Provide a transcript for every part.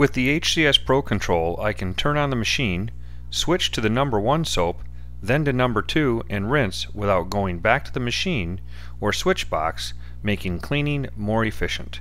With the HCS Pro control, I can turn on the machine, switch to the number 1 soap, then to number 2 and rinse without going back to the machine or switch box, making cleaning more efficient.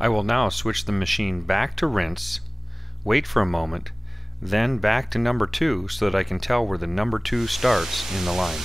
I will now switch the machine back to rinse, wait for a moment, then back to number 2 so that I can tell where the number 2 starts in the line.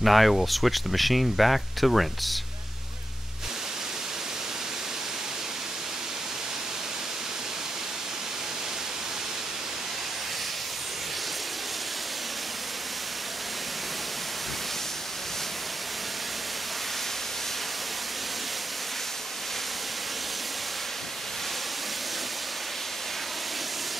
Now I will switch the machine back to rinse.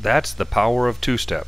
That's the power of two-step.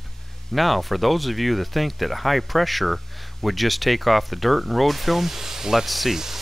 Now, for those of you that think that high pressure would just take off the dirt and road film, let's see.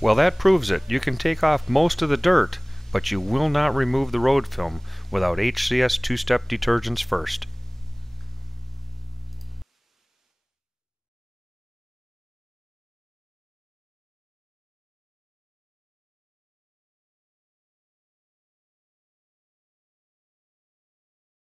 Well, that proves it. You can take off most of the dirt, but you will not remove the road film without HCS two-step detergents first.